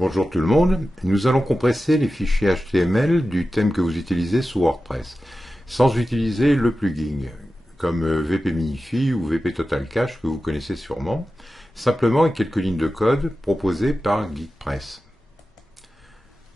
Bonjour tout le monde, nous allons compresser les fichiers HTML du thème que vous utilisez sous WordPress, sans utiliser le plugin, comme euh, VP Minify ou VP Total Cache que vous connaissez sûrement, simplement quelques lignes de code proposées par GeekPress.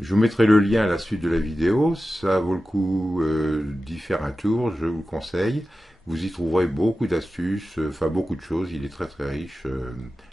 Je vous mettrai le lien à la suite de la vidéo, ça vaut le coup euh, d'y faire un tour, je vous le conseille. Vous y trouverez beaucoup d'astuces, euh, enfin beaucoup de choses, il est très très riche,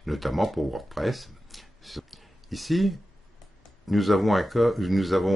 notamment pour WordPress. Ici, nous avons,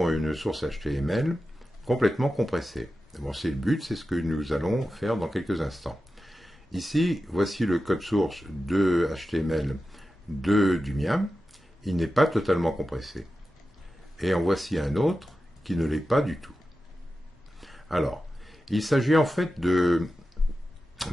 une source HTML complètement compressée. C'est le but, c'est ce que nous allons faire dans quelques instants. Ici, voici le code source de HTML de, du mien. Il n'est pas totalement compressé. Et en voici un autre qui ne l'est pas du tout. Alors, il s'agit en fait de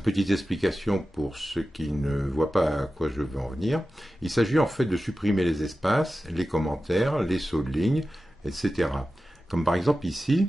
petite explication pour ceux qui ne voient pas à quoi je veux en venir. Il s'agit en fait de supprimer les espaces, les commentaires, les sauts de ligne, etc. Comme par exemple ici,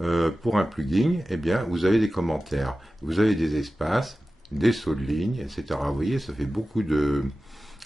euh, pour un plugin, eh bien, vous avez des commentaires, vous avez des espaces, des sauts de ligne, etc. Vous voyez, ça fait beaucoup de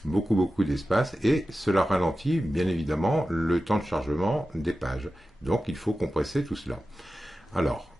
beaucoup beaucoup d'espace et cela ralentit bien évidemment le temps de chargement des pages. Donc il faut compresser tout cela. Alors,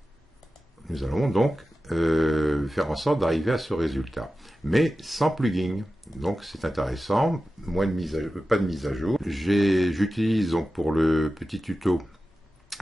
nous allons donc euh, faire en sorte d'arriver à ce résultat. Mais sans plugin. Donc c'est intéressant, moins de mise pas de mise à jour. J'utilise donc pour le petit tuto,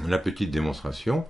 la petite démonstration,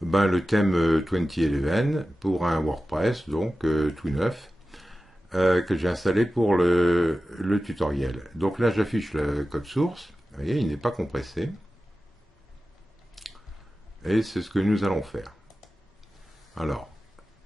ben, le thème 2011 pour un WordPress, donc euh, tout neuf, euh, que j'ai installé pour le, le tutoriel. Donc là j'affiche le code source, vous voyez, il n'est pas compressé. Et c'est ce que nous allons faire. Alors,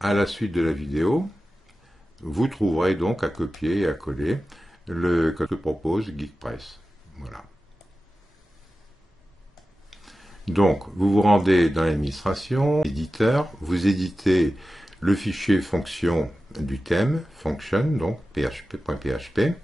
à la suite de la vidéo, vous trouverez donc à copier et à coller le code que propose GeekPress. Voilà. Donc, vous vous rendez dans l'administration, éditeur, vous éditez le fichier fonction du thème, function, donc php.php,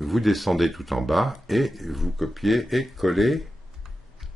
vous descendez tout en bas et vous copiez et collez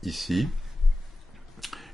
ici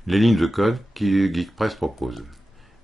les lignes de code que GeekPress propose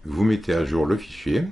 vous mettez à jour le fichier,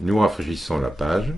nous rafraîchissons la page,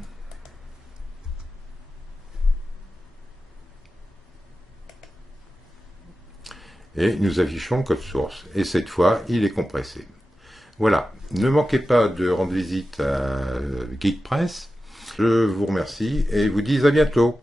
et nous affichons le code source. Et cette fois, il est compressé. Voilà, ne manquez pas de rendre visite à GeekPress. Je vous remercie et vous dis à bientôt.